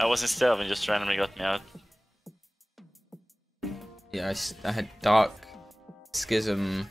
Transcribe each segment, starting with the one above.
I was in stealth and just randomly got me out. Yeah, I had Dark, Schism,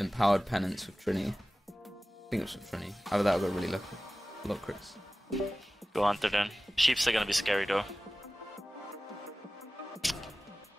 Empowered Penance with Trini. I think it was with Trini. Either that or got really lucky. A lot of crits. Go Hunter then. Sheeps are gonna be scary though.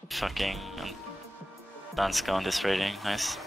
Fucking um, Danska on this rating, nice.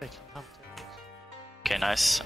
Okay, nice.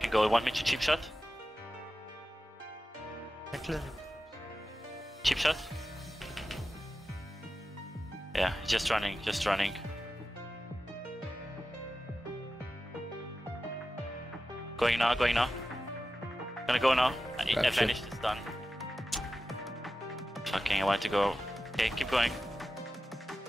Can go. Want me to cheap shot? And. Cheap shot? Yeah, just running, just running. Going now, going now. Gonna go now. I, I Gotcha. finished, it's done. Fucking, I want to go. Okay, keep going.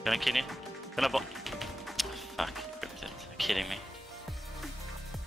Gonna kill you. Gonna bo- kidding me.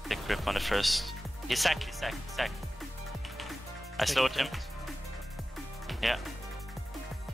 Big grip on the first. He sacked, he sacked, he sacked. I Take slowed him. Yeah.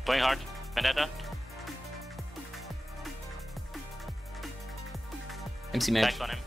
Going hard. Vendetta. MC Mage. Back on him.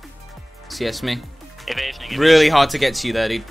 CS me. Evasion. evasion. Really hard to get to you there, dude.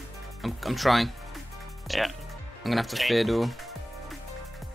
I'm, I'm trying. Yeah. I'm gonna have to Okay. fear duel.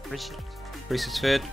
Reach it. Priest is feared.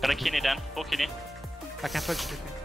Gonna kill you then. Full kill you. I can fudge strip him.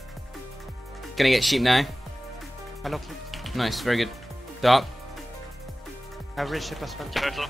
Gonna get sheep now. I lock it. Nice, very good. Dark. I have reship as well. Turtle.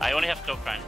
I only have cloak grind.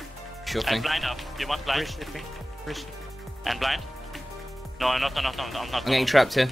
Sure I'm blind up. You want blind? Reshipping. Reshipping. And blind? No, I'm not, I'm not, I'm not. I'm not. I'm getting trapped here.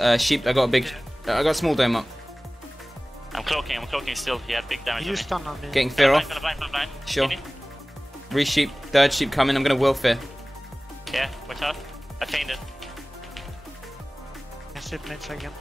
Uh, sheep, I got a big. I got a small dome up. I'm cloaking, I'm cloaking still. He had big damage You on me. stun on me. Getting Gonna fear blind, off. gonna blind, gonna blind. Sure. Kill. Re sheep, third sheep coming. I'm gonna will fear. Yeah, watch out. I feinted. Can ship mage again.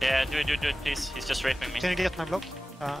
Yeah, do it, do it, do it, please. He's just raping me. Can you get my block? Uh,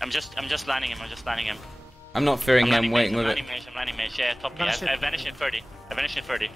I'm just, I'm just lining him. I'm just lining him. I'm not fearing I'm him. lining I'm waiting mage, with I'm it. mage, I'm lining mage. Yeah, top me. Gonna I, ship. I vanished in 30. I vanished in 30.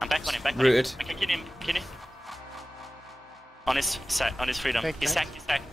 I'm back on him, back on him. I can kill him, kill him. On his, sa- on his freedom. Take He's that. sacked, he's sacked.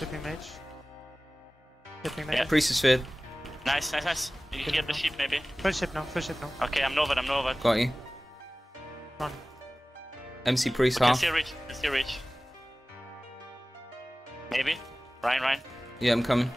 shipping mage. Shipping mage. Yeah. Priest is feared. Nice, nice, nice. You can get the ship maybe. Full ship now. Full ship now. Okay, I'm Nova, I'm Nova. Got you. Run. MC Priest Can half. still reach, can still reach. Maybe. Ryan, Ryan. Yeah, I'm coming.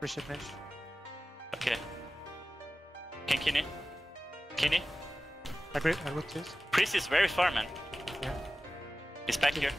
Reship mage. Okay. Can kidney? Kidney? I agree. I got this. Priest is very far, man. Yeah. He's back here.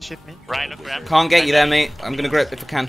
Ship me. Ryan, look around. Can't get you there, mate. I'm gonna grip if I can.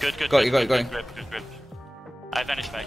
Good, good. Got good, you, got you, good, got good, Grip, good, grip. I vanished back.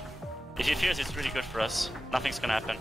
If he fears, it's really good for us. Nothing's gonna happen.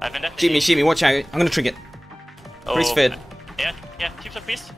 I vendetta. Shoot me, shoot me. Watch out. I'm gonna trigger. Oh, Priest feared. Yeah, yeah. Keep the priest.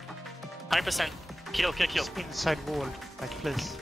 100%. Kill, kill, kill. Just inside wall. Like, please.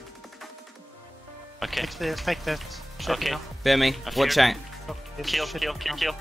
Okay. Take this. Take that. Ship Okay. me now. Fear me. I'm Watch feared. out. Oh, yes, Kill, kill, kill, kill.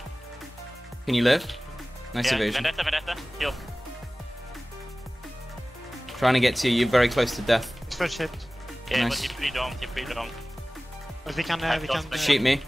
Can you live? Nice Yeah, evasion. vendetta, vendetta. Kill. Trying to get to you. You're very close to death. It's full ship. Yeah, but Nice. he pre-domed, he pre-domed. But we can. Uh, I've we can. Uh, Shoot me.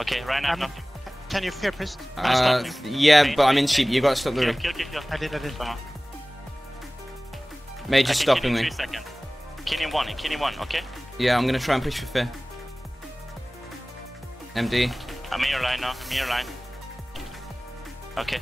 Okay, Ryan, I have I'm- nothing. Can you fear priest? Uh, stop yeah, but I'm in sheep. You gotta stop the Kill, kill, kill, kill. I did. I did. Come on. Mage I is can kill stopping me. three. Kill him one, kill him one, okay? Yeah, I'm gonna try and push for fear. MD. I'm in your line now, I'm in your line. Okay.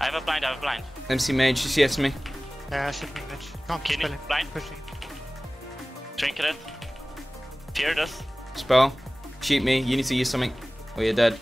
I have a blind, I have a blind. MC Mage, CS me. Uh, ship me mage. Can't Kill spell him, him. blind. Pushing. Trinketed. Feared us. Spell. Shoot me. You need to use something. Or you're dead.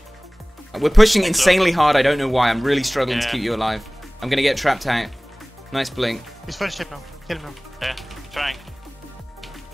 We're pushing insanely hard. I don't know why. I'm really struggling to keep you alive. I'm gonna get trapped out. Nice blink. He's full ship now. Kill him now. Yeah, trying.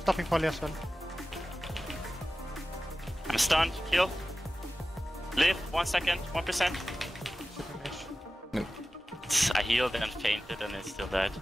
Stopping poly as well. I'm stunned, kill. Live, one second, one percent. No. I healed and feinted and it's still dead.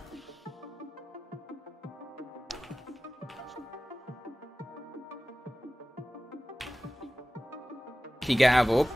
Can get out of orb?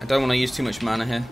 I don't want to use too much mana here.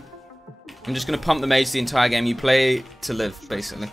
I'm just gonna pump the mage the entire game. You play to live, basically.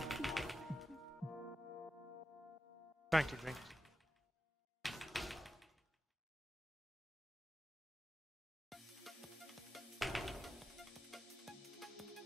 Trying to drink.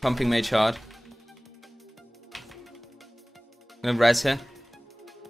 Pumping mage hard. gonna res here.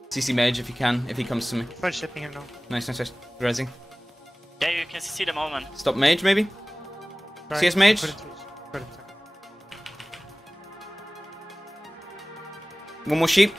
CC mage if you can, if he comes to me. First shipping him now. Nice, nice, nice. Resing. Yeah, can see the moment. Stop mage maybe? Right. CS mage? Couldn't reach. Couldn't. One more sheep.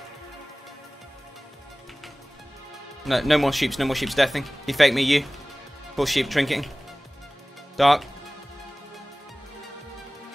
No, no more sheeps, no more sheeps deathing. He faked me, you. Full sheep drinking. Dark.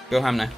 Go ham now.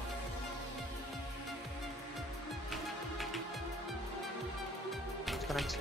It's gonna miss.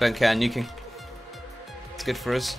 Don't care, nuking. It's good for us.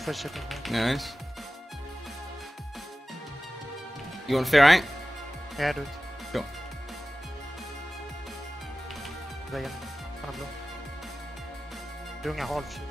First shipping. Nice. You want out? Yeah, do it. Sure. Ryan. Gonna blow. Doing a half ship.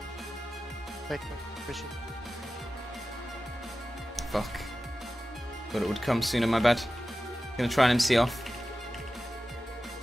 Take fish ship. Fuck. Thought it would come sooner, my bad. Gonna try and MC off.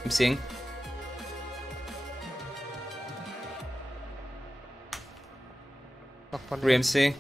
I'm Knock Re-MC.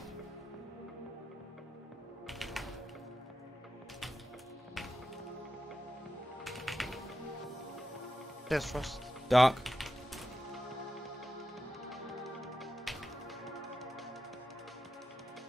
There's frost. Dark.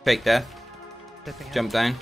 Fake death. Jump down.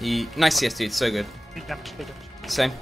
He nice CS dude, so good. Big damage, big damage. Same.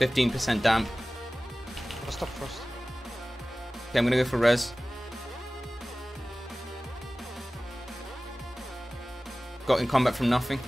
Fifteen percent damp. Gonna stop frost. Okay, I'm gonna go for res. Got in combat from nothing.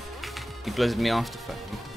He blizzed me after fucking.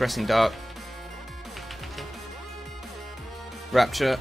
Pressing dark. Rapture.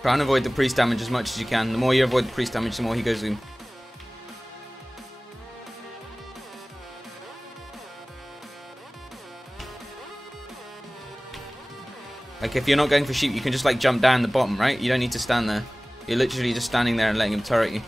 Try and avoid the priest damage as much as you can. The more you avoid the priest damage, the more he goes zoom. Like if you're not going for sheep, you can just like jump down the bottom, right? You don't need to stand there. You're literally just standing there and letting him turret you.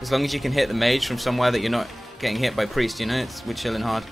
As long as you can hit the mage from somewhere that you're not getting hit by priest, you know, it's we're chilling hard.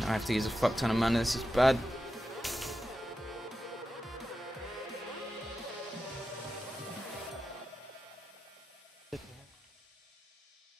I have to use a fuck ton of mana. This is bad.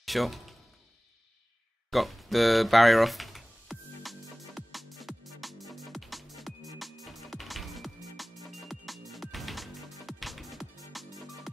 Sure. Got the barrier off.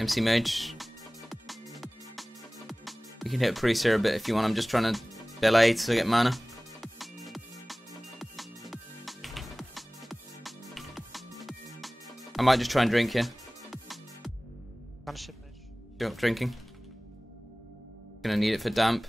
MC Mage. You can hit Priest here a bit if you want. I'm just trying to delay to get mana. I might just try and drink here. Gonna ship mage. Sure, drinking. Gonna need it for damp.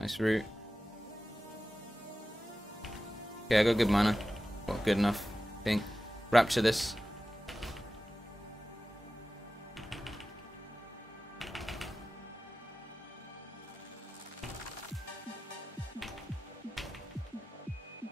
Nice root. Okay, I got good mana. Well, good enough, I think. Rapture this.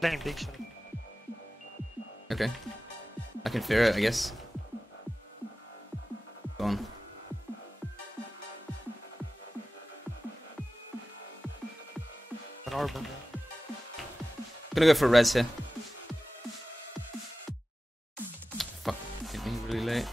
Playing big shot. Okay. I can fear it, I guess. Go on. An orb there. Gonna go for res here. Fuck, hit me really late.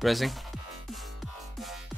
Resing.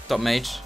Stop mage.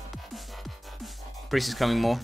Priest is coming more.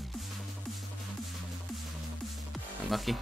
Unlucky.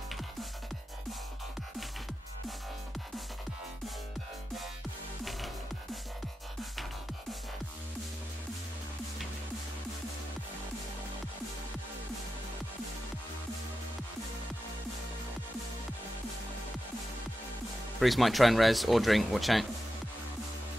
Priest might try and res or drink, watch out.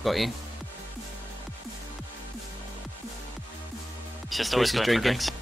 Got you. He's just always going is for drinking. drinks.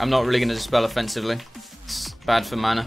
I'm not really gonna dispel offensively. It's bad for mana.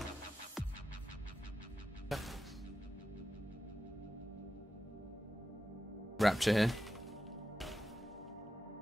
Rapture here.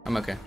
I'm okay.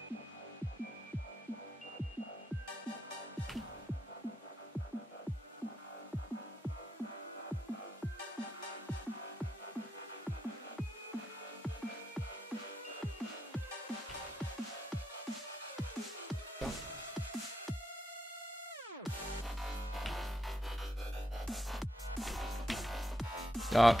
Dark.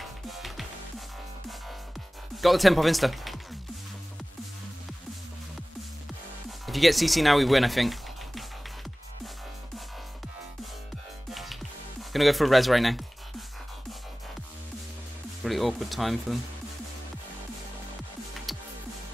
Got the temp of insta. If you get CC now, we win, I think. Gonna go for a res right now. Really awkward time for them.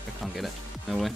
I can't get it. No way.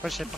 Push it.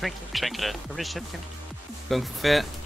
Trinket. Trinket it. Every shit can. Going for fit.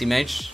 Let's mage.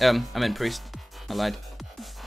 Um, I meant priest. I lied.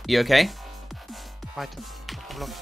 You okay? might have. I'm blocked.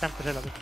Temper hela bit.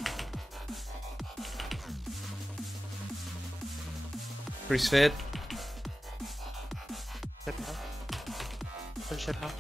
Priest now. Full shit now.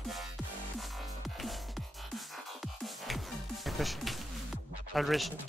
I'm pushing. I'll rush it.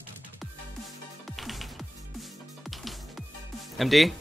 MD.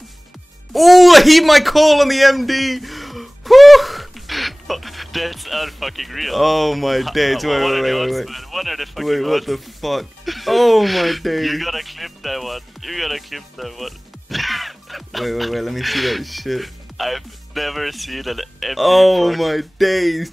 Oh, I heed my call on the MD. Whew. That's unfucking real. Oh my days. Wait, wait, wait, wait. What are the wait. fucking Wait, what the fuck? Oh my days! You gotta clip that one. You gotta clip that one. Wait, wait, wait. Let me see that shit. I've never seen an empty Oh my days.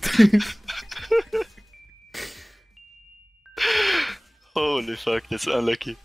Holy fuck, that's unlucky.